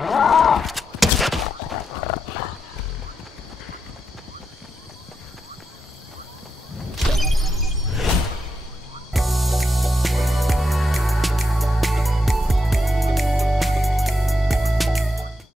Wow.